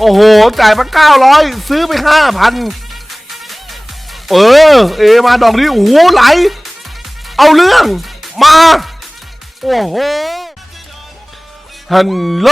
โอ้โห จ่ายมาเก้าร้อยซื้อไปห้าพันเออ เอมาดอกนี้ โอ้โหไหล เอาเรื่อง มา โอ้โห ฮัลโหล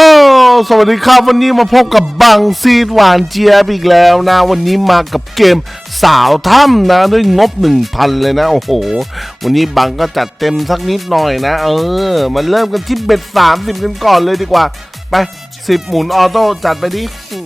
สวัสดีครับ วันนี้มาพบกับบังซีดหวานเจี๊ยบอีกแล้วนะ วันนี้มากับเกมสาวถ้ำนะ ด้วยงบ 1,000 เลยนะ โอ้โห วันนี้บังก็จัดเต็มสักนิดหน่อยนะ เออ มันเริ่มกันที่เบ็ด30 กันก่อนเลยดีกว่า ไป 10 หมุนออโต้จัดไปดิอื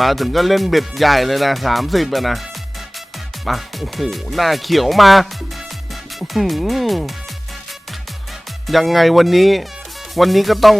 มาถึงก็เล่นเบ็ดใหญ่เลยนะ30อะนะ มา โอ้โห หน้าเขียวมาหยังไงวันนี้ วันนี้ก็ต้อง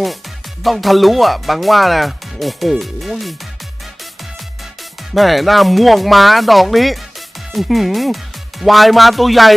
ต้องทะลุอะบังว่านะ โอ้โหแม่หน้าม่วงมาดอกนี้วายมาตัวใหญ่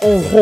โอ้โห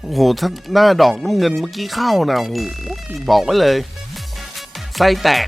โอ้โหถ้าหน้าดอกน้ำเงินเมื่อกี้เข้านะโอ้โหบอกไว้เลย ไส้แตก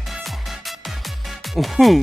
อื้อหือ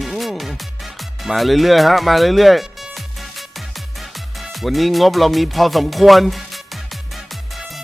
มาเรื่อยๆฮะมาเรื่อยๆ วันนี้งบเรามีพอสมควร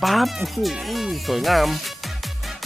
ปั๊บโอ้โหสวยงาม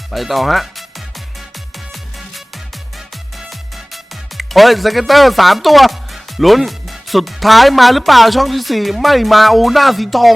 ไปต่อฮะ โอ้ยสเก็ตเตอร์สามตัวลุ้นสุดท้ายมาหรือเปล่าช่องที่สี่ไม่มาโอ้หน้าสีทอง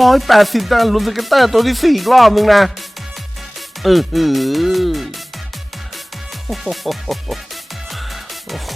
ร้อยแปดสิบนะลุ้นสเก็ตเตอร์ตัวที่สี่อีกรอบนึงนะเออหือ โอ้โหโอ้โห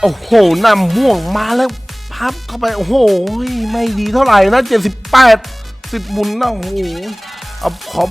โอ้โหนำม่วงมาแล้วพับเข้าไป โอ้โห ไม่ดีเท่าไหร่นะเจ็ดสิบแปดสิบหมุนนะโอ้โหเอาขอ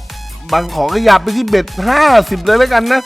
บางขอขยับไปที่เบ็ดห้าสิบเลยแล้วกันนะ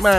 แม่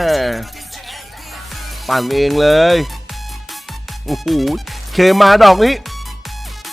ปั่นเองเลย โอ้โห เคมาดอกนี้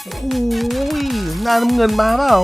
โอ้โหน้าน้ำเงินมาเปล่า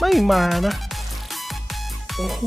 ไม่มานะ โอ้โห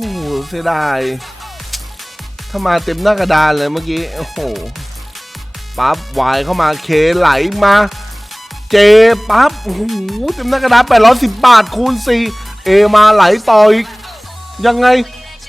เสียดายถ้ามาเต็มหน้ากระดานเลยเมื่อกี้ โอ้โห ปั๊บวายเข้ามาเคไหลมา เจปั๊บ โอ้โห เต็มหน้ากระดาษ810บาทคูณ4เอมาไหลต่ออีก ยังไง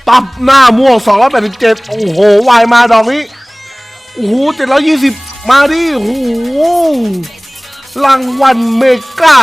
ตับหน้าม่วง287โอ้โห วายมาดอกนี้ โอ้โห720มาดิ โอ้โห รางวัลเมกา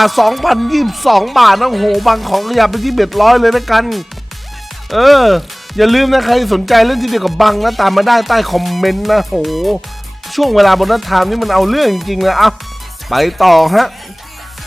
2,022บาทนะโอ้โห บางของขยับไปที่เบ็ดร้อยเลยนะกัน เออ อย่าลืมนะใครสนใจเล่นที่เดียวกับบังนะตามมาได้ใต้คอมเมนต์นะโหช่วงเวลาบนนัดไทม์นี่มันเอาเรื่องจริงๆนะอะไปต่อฮะ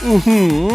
อือหือ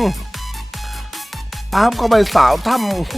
ปั๊บเข้าไปสาวถ้ำโอ้โห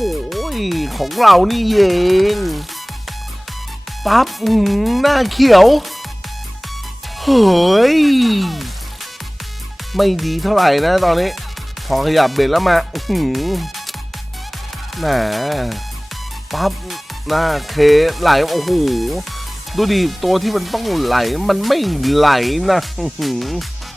ของเรานี่เองปั๊บอืมหน้าเขียว เฮ้ย ไม่ดีเท่าไหร่นะตอนนี้ พอขยับเบ็ดแล้วมา อือหือแหม ปั๊บหน้าเคไหลโอ้โหดูดิตัวที่มันต้องไหลมันไม่ไหลนะ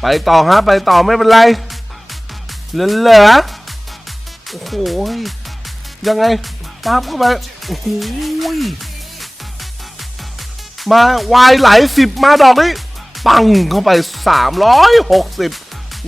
ไปต่อฮะ ไปต่อไม่เป็นไรเหลือเหลือโอ้โหยังไงปั๊บเข้าไปโอ้โหมาวายไหลสิบมาดอกนี้ปังเข้าไปสามร้อยหกสิบ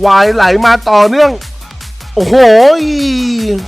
วายไหลมาต่อเนื่อง โอ้โห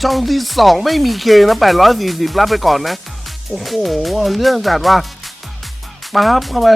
ช่องที่สองไม่มีเคนะแปดร้อยสี่สิบรับไปก่อนนะ โอ้โห เรื่องจัดว่าปั๊บเข้าไป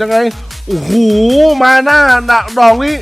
ยังไง โอ้โห มาหน้าดักดอกนี้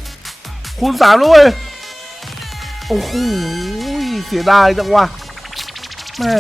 คูณสามด้วยโอ้โห เสียดายจังวะแม่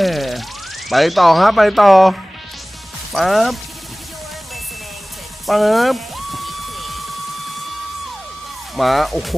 ไปต่อฮะไปต่อปั๊บปั๊บ มา โอ้โห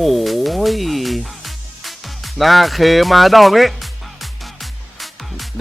หน้าเคมาดอกนี้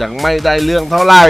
ยังไม่ได้เรื่องเท่าไหร่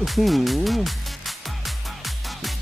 อื้อหือ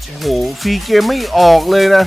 โอ้โหฟรีเกมไม่ออกเลยนะ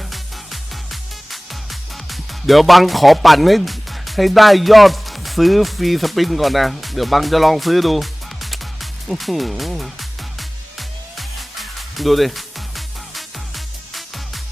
เดี๋ยวบังขอปั่นให้ให้ได้ยอดซื้อฟรีสปินก่อนนะ เดี๋ยวบังจะลองซื้อดูดูดิ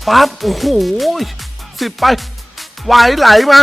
ปั๊บโอ้โห สิบไป ไหวไหลมา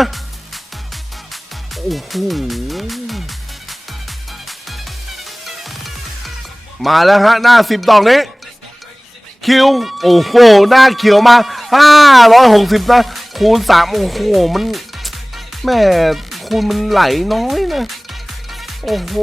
โอ้โห มาแล้วฮะ หน้าสิบดอกนี้ คิว โอ้โห หน้าเขียวมาห้าร้อยหกสิบนะ คูณสามโอ้โห มันแม่คูณมันไหลน้อยนะ โอ้โห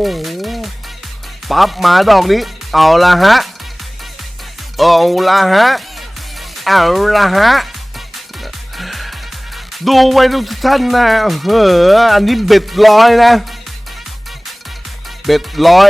ปั๊บมาดอกนี้ เอาละฮะ เอาละฮะ เอาละฮะ ดูไว้ทุกท่านนะเอออันนี้เบ็ดร้อยนะ เบ็ดร้อย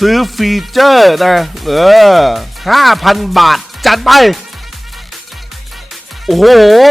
ซื้อฟีเจอร์นะ เออห้าพันบาท จัดไป โอ้โห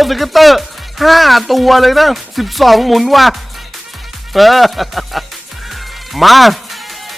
สเกตเตอร์ห้าตัวเลยนะสิบสองหมุนว่ะเออมา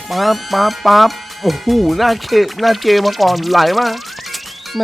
ปั๊บปั๊บปั๊บโอ้โหหน้าเคหน้าเจมาก่อนไหลมาแหม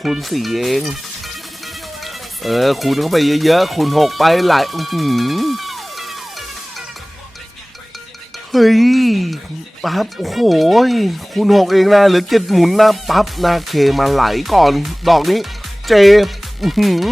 คูณสี่เอง เออ คูณเข้าไปเยอะๆ คูณหกไปไหลอือหือเฮ้ยปั๊บโอ้โหคูณหกเองนะหลือเจ็ดหมุนนะปั๊บหนาเคมาไหลก่อนดอกนี้ เจอือหือ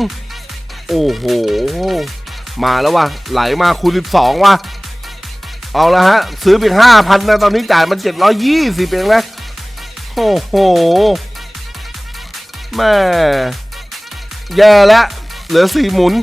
โอ้โห มาแล้วว่ะไหลมาคูณสิบสองว่ะเอาละฮะ ซื้อไปห้าพันนะตอนนี้จ่ายมันเจ็ดร้อยี่สิบเองนะโอ้โหแม่แย่แล้ว เหลือสี่หมุน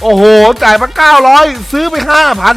โอ้โห จ่ายมาเก้าร้อยซื้อไปห้าพัน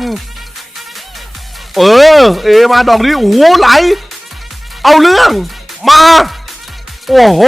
เออ เอมาดอกนี้โอ้โหไหล เอาเรื่องมา โอ้โห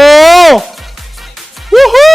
วู้ฮู้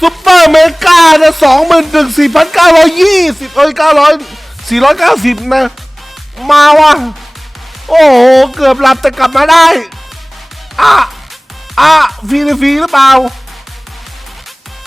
ซุปเปอร์เมกาเนี่ยสองหมื่นถึงสี่พันเก้าร้อยยี่สิบเอ้ยเก้าร้อยสี่ร้อยเก้าสิบนะ มาว่ะ โอ้โห เกือบหลับแต่กลับมาได้ อะ อะฟรีฟรีหรือเปล่า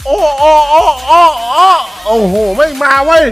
โอ้โอ้โอ้โอ้โอ้โอ้โห ไม่มาเว้ย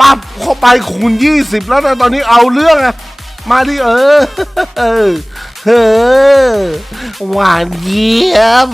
ปับเข้าไปคูณยี่สิบแล้วนะตอนนี้เอาเรื่องอะมาดิเออเออเออหวานเยี่ยม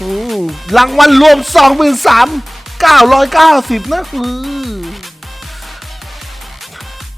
อืมรางวัลรวมสองหมื่นสามเก้าร้อยเก้าสิบนะคือ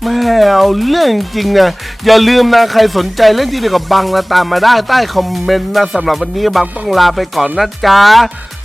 แม่เอาเรื่องจริงนะอย่าลืมนะใครสนใจเล่นที่เดียวกับบังนะตามมาได้ใต้คอมเมนต์นะสำหรับวันนี้บังต้องลาไปก่อนนะจ๊ะ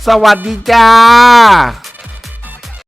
สวัสดีจ้า